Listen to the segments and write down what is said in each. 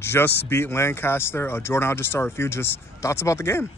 just beat Lancaster. Uh, Jordan, I'll just start with you. Just thoughts about the game.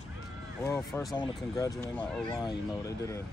Well, first I want to congratulate my O-line. You know, they did a,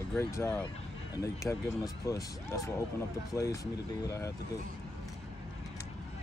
a great job, and they kept giving us push. That's what opened up the plays for me to do what I had to do.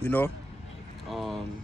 You know, Um,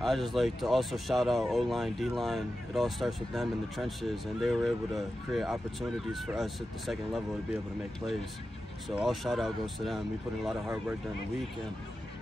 I just like to also shout out O line, D line. It all starts with them in the trenches, and they were able to create opportunities for us at the second level to be able to make plays. So all shout out goes to them. We put in a lot of hard work during the week and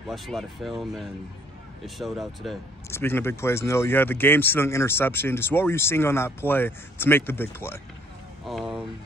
watched a lot of film, and it showed out today. speaking of big plays, Neil, you had the game-stealing interception. Just what were you seeing on that play to make the big play? Um,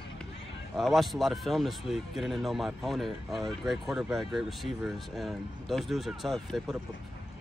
I watched a lot of film this week, getting to know my opponent. Uh, great quarterback, great receivers, and those dudes are tough. They put up,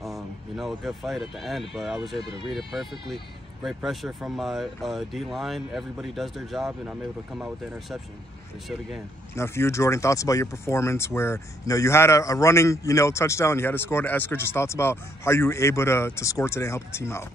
a, um, you know, a good fight at the end, but I was able to read it perfectly. Great pressure from my uh, D line. Everybody does their job, and I'm able to come out with the interception and seal the game. Now, for you, Jordan, thoughts about your performance where, you know, you had a, a running, you know, touchdown, you had to score to Esker. Just thoughts about how you were able to, to score today and help the team out.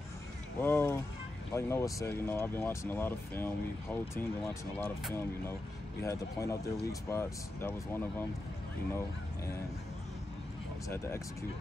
Well, like Noah said, you know, I've been watching a lot of film. We whole team been watching a lot of film. You know, we had to point out their weak spots. That was one of them. You know, and I just had to execute.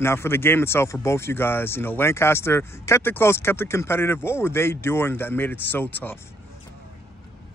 Now, for the game itself, for both you guys, you know, Lancaster kept it close, kept it competitive. What were they doing that made it so tough?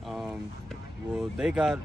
Um, well, they got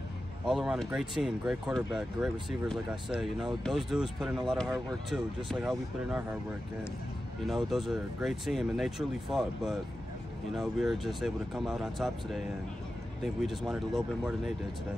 all around a great team, great quarterback, great receivers. Like I said, you know, those dudes put in a lot of hard work too, just like how we put in our hard work. And you know, those are a great team, and they truly fought. But you know, we were just able to come out on top today, and I think we just wanted a little bit more than they did today.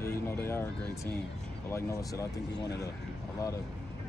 Yeah, you know, they are a great team. But like Noah said, I think we wanted a, a lot of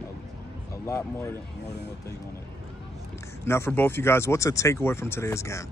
a, a lot more than more than what they wanted. Now, for both you guys, what's a takeaway from today's game?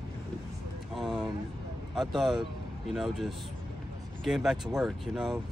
Um, I thought, you know, just getting back to work. You know,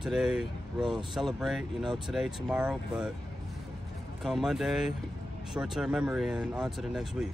today we'll celebrate. You know, today, tomorrow, but come Monday, short-term memory, and on to the next week.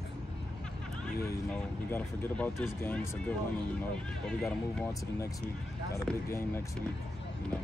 Yeah, you know, we gotta forget about this game. It's a good win, you know, but we gotta move on to the next week. Got a big game next week, you know.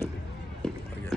Yeah.